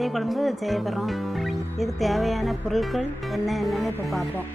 வெந்தய குழம்பு செய்ய போகிறோம் இதுக்கு தேவையான பொருட்கள் என்ன என்னென்னு இப்போ பார்ப்போம்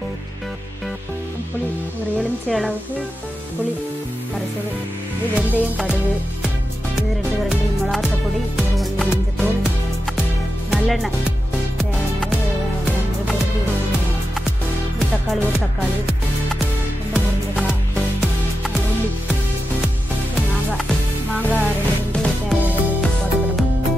புளி ஒரு எலுமிச்சை அளவுக்கு புளி கரைசல் இது வெந்தயம் கடுகு இது ரெண்டு ரெண்டு மிளகாத்த பொடி ஒரு ரெண்டு மஞ்சத்தூள். நல்லெண்ணெய். தேவையான தக்காளி ஒரு தக்காளி.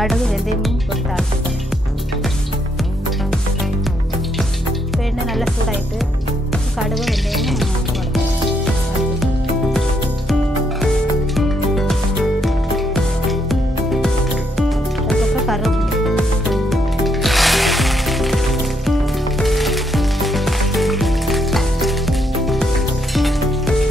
கடுகு வெந்தயமும் போட்டு தாளிச்சிக்கிறேன் இப்போ எண்ணெய் நல்லா சூடாயிட்டு கடுகு வெந்தயமும்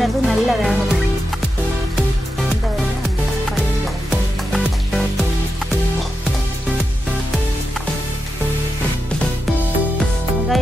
ചിലത് നല്ല വേണം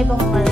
ഇപ്പം